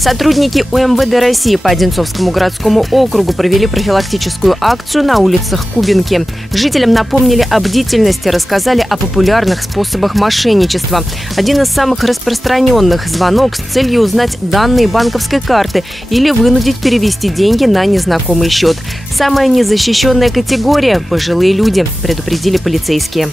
Сотрудники УМВД России по Одинцовскому городскому округу провели профилактическую акцию на улицах Кубинки. Жителям напомнили о бдительности, рассказали о популярных способах мошенничества. Один из самых распространенных – звонок с целью узнать данные банковской карты или вынудить перевести деньги на незнакомый счет. Самая незащищенная категория – пожилые люди, предупредили полицейские.